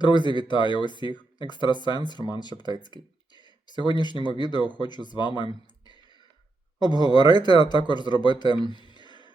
Друзі, вітаю усіх! Екстрасенс Роман Шептицький. В сьогоднішньому відео хочу з вами обговорити, а також зробити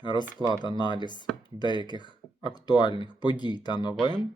розклад, аналіз деяких актуальних подій та новин.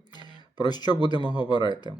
Про що будемо говорити?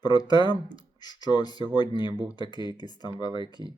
Про те, що сьогодні був такий якийсь там великий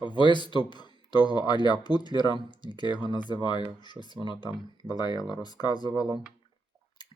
виступ того Аля Путлера, як я його називаю, щось воно там блеяло, розказувало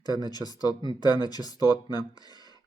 те, нечистот... те нечистотне.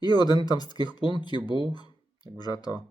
І один там з таких пунктів був, як вже то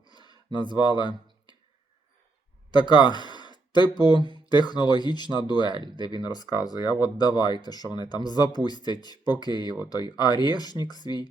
назвали, така типу технологічна дуель, де він розказує: а от давайте, що вони там запустять по Києву той арешник свій.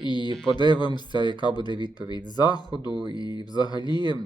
І подивимося, яка буде відповідь Заходу, і взагалі,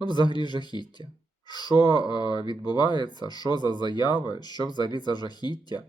ну, взагалі жахіття. Що е, відбувається, що за заяви, що взагалі за жахіття.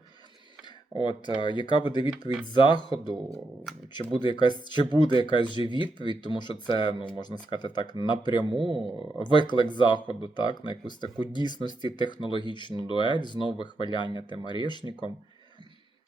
От, е, яка буде відповідь Заходу? Чи буде якась чи буде якась же відповідь, тому що це, ну, можна сказати так, напряму виклик Заходу, так, на якусь таку дійсності технологічну дуель, знову вихваляння тим орешником.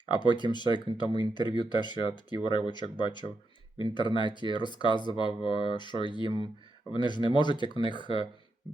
А потім ще як він тому інтерв'ю, теж я такий уривочок бачив в інтернеті, розказував, е, що їм вони ж не можуть, як в них е,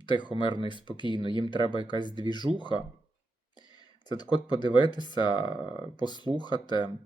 тихо, мирно і спокійно, їм треба якась двіжуха. Це так от подивитися, послухати.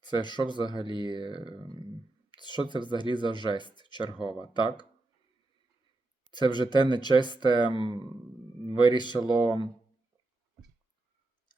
Це що взагалі? ем, Що це взагалі за жесть чергова, так? Це вже те нечисте вирішило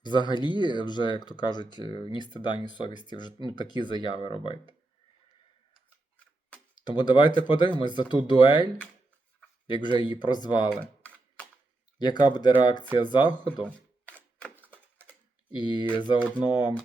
взагалі, вже, як то кажуть, е, ні стида, ні совісті, вже ну, такі заяви робити. Тому давайте подивимось за ту дуель, як вже її прозвали. Яка буде реакція Заходу? І заодно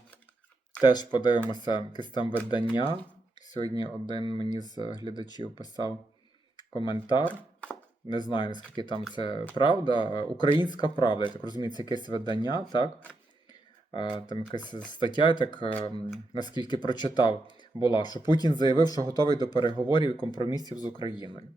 теж подивимося якесь там видання. Сьогодні один мені з глядачів писав коментар. Не знаю, наскільки там це правда. Українська правда, я так розумію, це якесь видання, так? Е, Там якась стаття, так ем, наскільки прочитав, була, що Путін заявив, що готовий до переговорів і компромісів з Україною.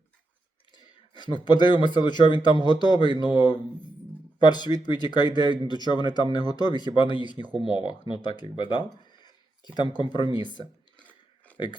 Ну, подивимося, до чого він там готовий. Ну, перша відповідь, яка йде, до чого вони там не готові, хіба на їхніх умовах. Ну, так якби, да? Які там компроміси.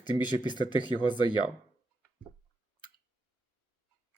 Тим більше після тих його заяв.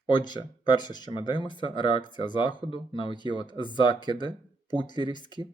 Отже, перше, що ми дивимося, реакція Заходу на оті от закиди путлерівські.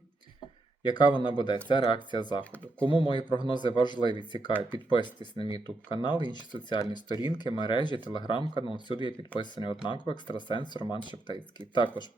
Яка вона буде? Це реакція Заходу. Кому мої прогнози важливі, цікаві, підписуйтесь на мій YouTube канал, інші соціальні сторінки, мережі, телеграм-канал. Всюди я підписаний однаково, екстрасенс Роман Шептицький. Також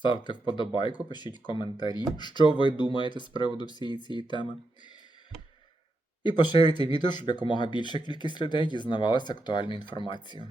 ставте вподобайку, пишіть коментарі, що ви думаєте з приводу всієї цієї теми. І поширюйте відео, щоб якомога більша кількість людей дізнавалася актуальну інформацію.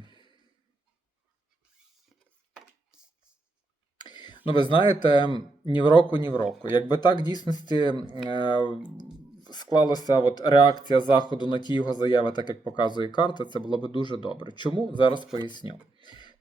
Ну, ви знаєте, ні в року, ні в року. Якби так в дійсності е, склалася от реакція Заходу на ті його заяви, так як показує карта, це було би дуже добре. Чому? Зараз поясню.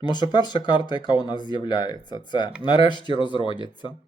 Тому що перша карта, яка у нас з'являється, це нарешті розродяться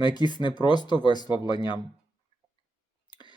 на якісь не просто висловлення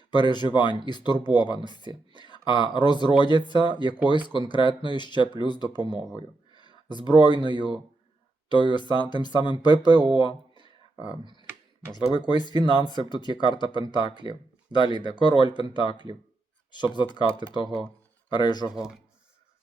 переживань і стурбованості, а розродяться якоюсь конкретною ще плюс допомогою. Збройною, тою, тим самим ППО, е, можливо, якоїсь фінанси, тут є карта Пентаклів. Далі йде король Пентаклів, щоб заткати того рижого.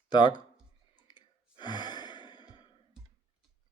Так.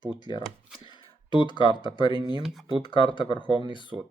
Путлера. Тут карта перемін, тут карта Верховний суд.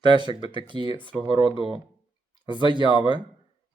Теж якби такі свого роду заяви,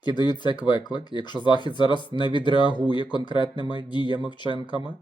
які даються як виклик, якщо Захід зараз не відреагує конкретними діями, вчинками,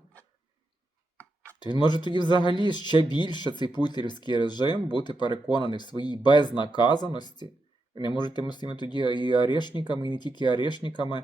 то він може тоді взагалі ще більше цей путлерівський режим бути переконаний в своїй безнаказаності. Не можуть тими своїми тоді і орешниками, і не тільки орешниками,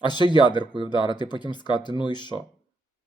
а ще ядеркою вдарити, і потім сказати: ну і що?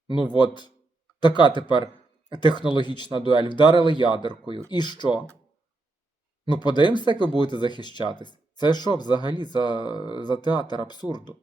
Ну от, така тепер технологічна дуель. Вдарили ядеркою. І що? Ну, подивимося, як ви будете захищатись. Це що взагалі за, за театр абсурду?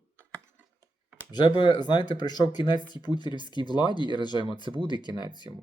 Вже би, знаєте, прийшов кінець цій путлерівській владі і режиму, це буде кінець йому.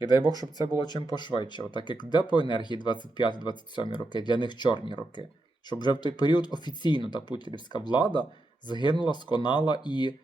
І дай Бог, щоб це було чим пошвидше. Так як де по енергії 25-27 роки, для них чорні роки. Щоб вже в той період офіційно та путлерівська влада згинула, сконала і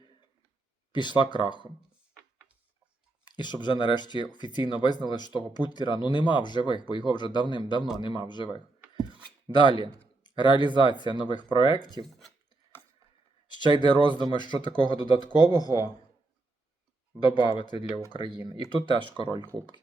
пішла крахом. І щоб вже нарешті офіційно визнали, що того Путлера ну нема в живих, бо його вже давним-давно нема в живих. Далі реалізація нових проєктів. Ще йде роздуми, що такого додаткового додати для України. І тут теж король кубків.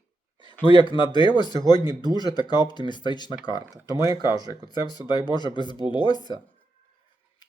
Ну, як на диво, сьогодні дуже така оптимістична карта. Тому я кажу, як це все, дай Боже, би збулося,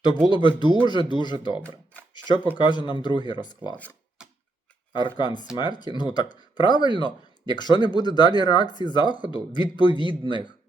то було би дуже-дуже добре. Що покаже нам другий розклад? Аркан смерті. Ну так правильно, якщо не буде далі реакції Заходу, відповідних,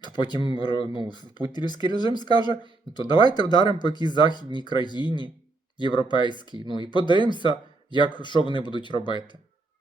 то потім ну, путінський режим скаже: ну то давайте вдаримо по якійсь західній країні європейській. Ну і подивимося, як, що вони будуть робити.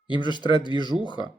Їм же ж треба двіжуха.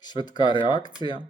Швидка реакція,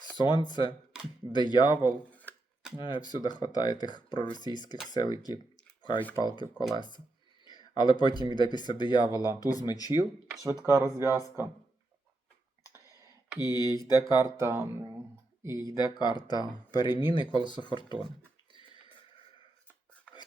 сонце, диявол. Е, Всюди хватає тих проросійських сил, які пхають палки в колеса. Але потім йде після диявола туз мечів, швидка розв'язка. І йде карта, і йде карта переміни колесо фортуни.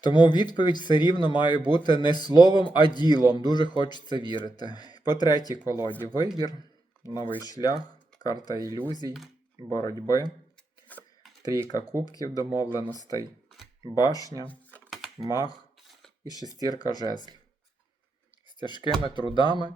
Тому відповідь все рівно має бути не словом, а ділом. Дуже хочеться вірити. По третій колоді вибір, новий шлях, карта ілюзій, боротьби, трійка кубків домовленостей, башня, мах і шестірка жезлів. З тяжкими трудами,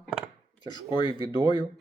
тяжкою бідою,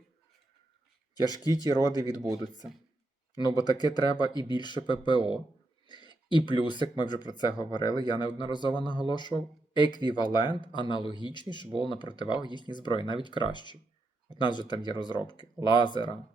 тяжкі ті роди відбудуться. Ну, бо таки треба і більше ППО. І плюсик, ми вже про це говорили, я неодноразово наголошував. Еквівалент аналогічний, щоб було на противагу їхній зброї, навіть кращий. От нас же там є розробки лазера,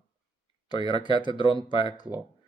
то і ракети дрон пекло.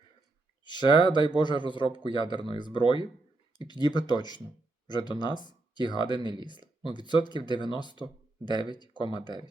Ще, дай Боже, розробку ядерної зброї. І тоді би точно вже до нас ті гади не лізли. Ну, відсотків 99,9.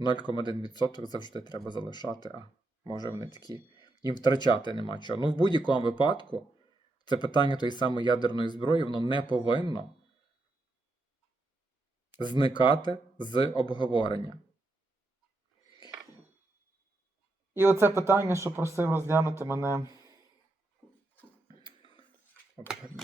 0,1% завжди треба залишати, а може вони такі. Їм втрачати нема чого. Ну, в будь-якому випадку. Це питання тої самої ядерної зброї, воно не повинно зникати з обговорення. І оце питання, що просив розглянути мене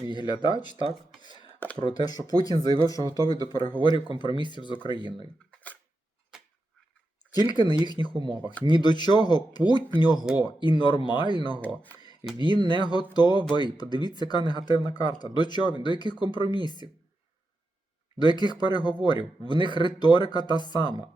мій глядач, так? Про те, що Путін заявив, що готовий до переговорів компромісів з Україною. Тільки на їхніх умовах. Ні до чого путнього і нормального він не готовий. Подивіться, яка негативна карта. До чого він? До яких компромісів? До яких переговорів? В них риторика та сама.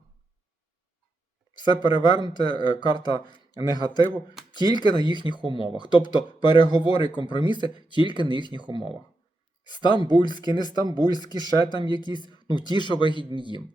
Все перевернуте, е, карта негативу тільки на їхніх умовах. Тобто переговори і компроміси тільки на їхніх умовах. Стамбульські, не стамбульські, ще там якісь, ну ті, що вигідні їм.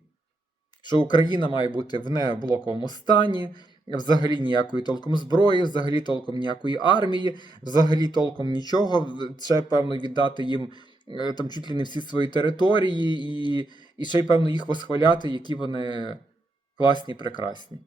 Що Україна має бути в неблоковому стані, взагалі ніякої толком зброї, взагалі толком ніякої армії, взагалі толком нічого. Ще, певно, віддати їм е, там чуть ли не всі свої території, і, і ще й, певно, їх восхваляти, які вони класні, прекрасні.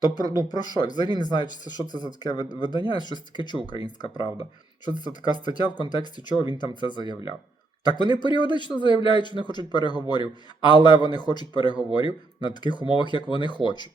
То про, ну, про що? Взагалі не знаю, що це за таке вид- видання, щось таке чув українська правда. Що це за така стаття, в контексті чого він там це заявляв. Так вони періодично заявляють, що вони хочуть переговорів, але вони хочуть переговорів на таких умовах, як вони хочуть.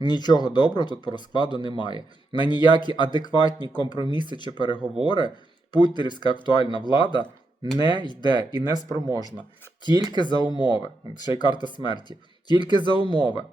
Нічого доброго тут по розкладу немає. На ніякі адекватні компроміси чи переговори путінська актуальна влада не йде і не спроможна. Тільки за умови. Ще й карта смерті. Тільки за умови.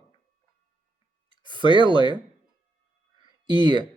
Сили і е,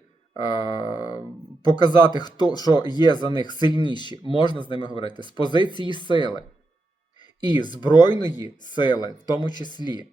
показати, хто, що є за них сильніші, можна з ними говорити з позиції сили і збройної сили, в тому числі.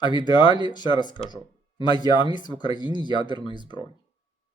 А в ідеалі, ще раз кажу, наявність в Україні ядерної зброї.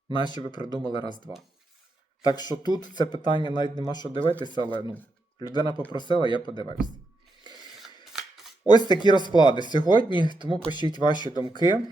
Наші ви придумали раз-два. Так що тут це питання навіть нема що дивитися, але ну, людина попросила, я подивився. Ось такі розклади сьогодні, тому пишіть ваші думки.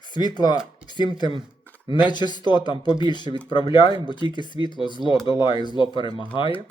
Світла всім тим нечистотам побільше відправляємо, бо тільки світло зло долає, зло перемагає.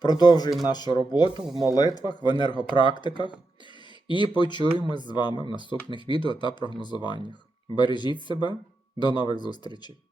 Продовжуємо нашу роботу в молитвах, в енергопрактиках. І почуємось з вами в наступних відео та прогнозуваннях. Бережіть себе, до нових зустрічей!